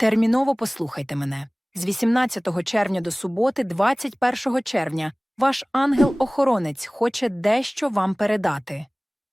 Терміново послухайте мене. З 18 червня до суботи, 21 червня, ваш ангел-охоронець хоче дещо вам передати.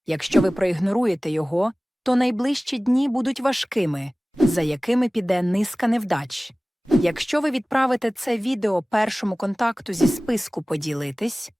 Якщо ви проігноруєте його, то найближчі дні будуть важкими, за якими піде низка невдач. Якщо ви відправите це відео першому контакту зі списку поділитись,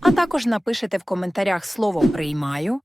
а також напишете в коментарях слово приймаю,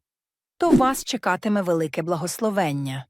то вас чекатиме велике благословення.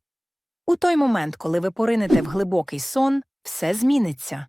У той момент, коли ви поринете в глибокий сон, все зміниться.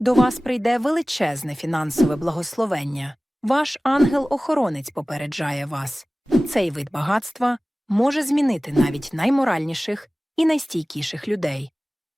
До вас прийде величезне фінансове благословення. Ваш ангел-охоронець попереджає вас. Цей вид багатства може змінити навіть найморальніших і найстійкіших людей.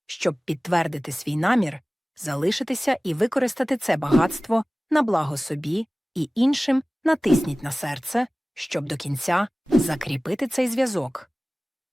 Щоб підтвердити свій намір, залишитися і використати це багатство на благо собі і іншим натисніть на серце, щоб до кінця закріпити цей зв'язок.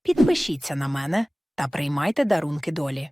Підпишіться на мене та приймайте дарунки долі.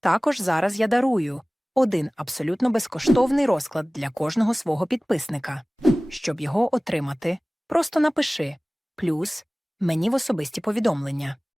Також зараз я дарую один абсолютно безкоштовний розклад для кожного свого підписника. Щоб його отримати, просто напиши плюс мені в особисті повідомлення.